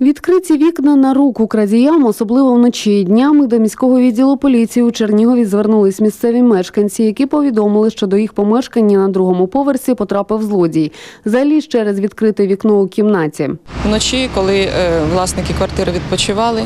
Відкриті вікна на руку крадіям, особливо вночі. Днями до міського відділу поліції у Чернігові звернулись місцеві мешканці, які повідомили, що до їх помешкання на другому поверсі потрапив злодій. Заліз через відкрите вікно у кімнаті. Вночі, коли е, власники квартири відпочивали,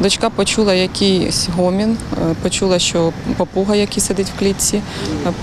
дочка почула якийсь гомін, е, почула, що попуга, який сидить в клітці,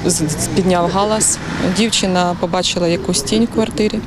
е, підняв галас. Дівчина побачила якусь тінь в квартирі.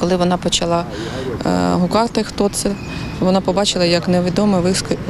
Коли вона почала гукати, хто це, вона побачила, як невідомий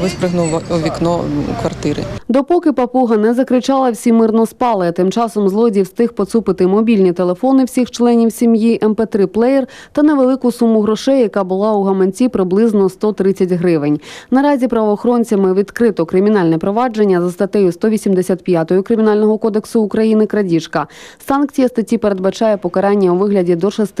виспригнув у вікно квартири. Допоки папуга не закричала, всі мирно спали. Тим часом злодій встиг поцупити мобільні телефони всіх членів сім'ї, mp3 плеєр та невелику суму грошей, яка була у гаманці приблизно 130 гривень. Наразі правоохоронцями відкрито кримінальне провадження за статтею 185 Кримінального кодексу України крадіжка. Санкція статті передбачає покарання у вигляді до 6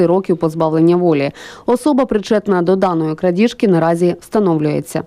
років позбавлення волі. Особа причетна до даної крадіжки наразі встановлюється.